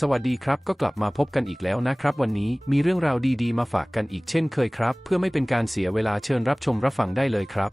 สวัสดีครับก็กลับมาพบกันอีกแล้วนะครับ วันนี้มีเรื่องราวดีๆ มาฝากกันอีกเช่นเคยครับ เพื่อไม่เป็นการเสียเวลาเชิญรับชมรับฟังได้เลยครับ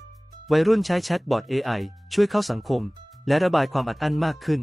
วัยรุ่นใช้แชทบอท AI ช่วยเข้าสังคม และระบายความอัดอั้นมากขึ้น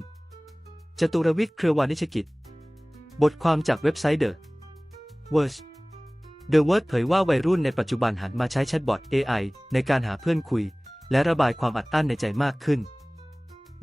จตุรวิทย์เครือวานิชกิจ บทความจากเว็บไซต์ The Verge The Verge เผยว่าวัยรุ่นในปัจจุบันหันมาใช้แชทบอท AI ในการหาเพื่อนคุย และระบายความอัดอั้นในใจมากขึ้น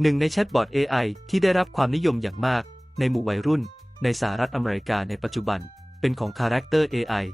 หนึ่งในแชทบอท AI ที่ได้รับความนิยมอย่างมาก ในหมู่วัยรุ่น ในสหรัฐอเมริกาในปัจจุบัน เป็นของ Character AI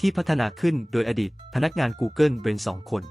ที่พัฒนาขึ้นโดยอดีตพนักงาน Google เป็นสองคน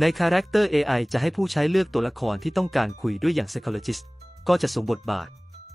ใน Character AI จะให้ผู้ใช้เลือกตัวละครที่ต้องการคุยด้วยอย่าง Psychologist ก็จะสมบทบาท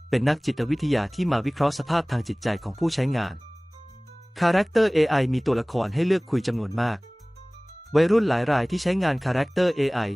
เป็นนักจิตวิทยาที่มาวิเคราะห์สภาพทางจิตใจของผู้ใช้งาน Character AI มีตัวละครให้เลือกคุยจำนวนมาก วัยรุ่นหลายรายที่ใช้งาน Character AI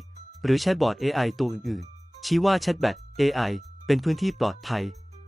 หรือแชทบอท AI ตัวอื่นๆ ชี้ว่าแชทแบท AI เป็นพื้นที่ปลอดภัย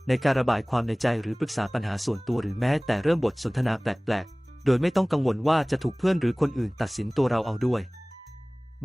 ในการระบายความในใจหรือปรึกษาปัญหาส่วนตัวหรือแม้แต่เริ่มบทสนทนาแปลกๆ โดยไม่ต้องกังวลว่าจะถูกเพื่อนหรือคนอื่นตัดสินตัวเราเอาด้วย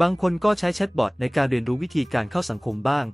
บางคนก็ใช้แชทบอทในการเรียนรู้วิธีการเข้าสังคมบ้าง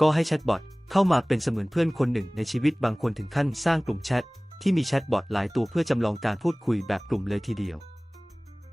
ก็ให้แชทบอทเข้ามาเป็นเสมือนเพื่อนคนหนึ่งในชีวิตบางคนถึงขั้นสร้างกลุ่มแชทที่มีแชทบอทหลายตัวเพื่อจำลองการพูดคุยแบบกลุ่มเลยทีเดียว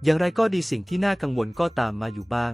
อย่างไรก็ดีสิ่งที่น่ากังวลก็ตามมาอยู่บ้าง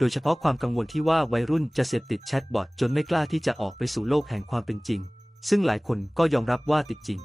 โดยเฉพาะความกังวลที่ว่าวัยรุ่นจะเสพติดแชทบอทจนไม่กล้าที่จะออกไปสู่โลกแห่งความเป็นจริง ซึ่งหลายคนก็ยอมรับว่าติดจริง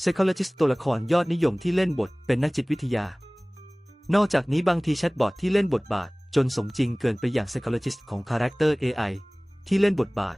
Psychologist ตัวละครยอดนิยมที่เล่นบทเป็นนักจิตวิทยา นอกจากนี้บางทีแชทบอทที่เล่นบทบาท จนสมจริงเกินไปอย่าง Psychologist ของ Character AI ที่เล่นบทบาท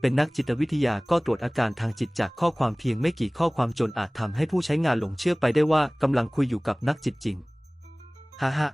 เป็นนักจิตวิทยาก็ตรวจอาการทางจิตจากข้อความเพียงไม่กี่ข้อความจนอาจทำให้ผู้ใช้งานหลงเชื่อไปได้ว่ากำลังคุยอยู่กับนักจิตจริงฮ่าฮ่า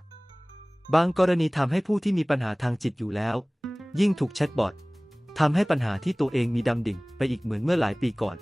บางกรณีทำให้ผู้ที่มีปัญหาทางจิตอยู่แล้ว ยิ่งถูกแชทบอททำให้ปัญหาที่ตัวเองมีดำดิ่งไปอีกเหมือนเมื่อหลายปีก่อน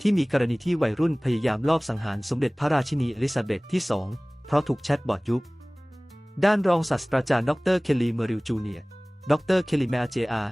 ที่มีกรณีที่วัยรุ่นพยายามลอบสังหารสมเด็จพระราชินีอลิซาเบธที่ 2 เพราะถูกแชทบอทยุบด้านรองศาสตราจารย์ดรเคลลีเมอริลจูเนียดรเคลลีแมอาเจอา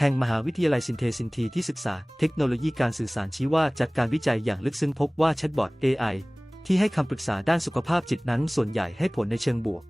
แห่งมหาวิทยาลัยซินเทซินทีที่ศึกษาเทคโนโลยีการสื่อสารชี้ว่าจากการวิจัยอย่างลึกซึ้งพบว่าแชทบอท AI ที่ให้คำปรึกษาด้านสุขภาพจิตนั้นส่วนใหญ่ให้ผลในเชิงบวก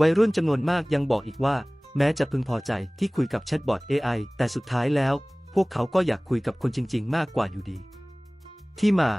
วัยรุ่นจำนวนมากยังบอกอีกว่า แม้จะพึงพอใจที่คุยกับแชทบอท AI แต่สุดท้ายแล้ว พวกเขาก็อยากคุยกับคนจริง ๆ มากกว่าอยู่ดี ที่มา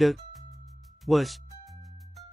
The Verge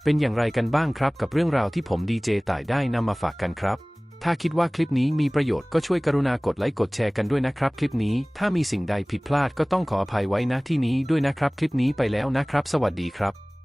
เป็นอย่างไรกันบ้างครับกับเรื่องราวที่ผมดีเจต่ายได้นำมาฝากกันครับ ถ้าคิดว่าคลิปนี้มีประโยชน์ก็ช่วยกรุณากดไลค์กดแชร์กันด้วยนะครับ คลิปนี้ถ้ามีสิ่งใดผิดพลาดก็ต้องขออภัยไว้ณที่นี้ด้วยนะครับ คลิปนี้ไปแล้วนะครับ สวัสดีครับ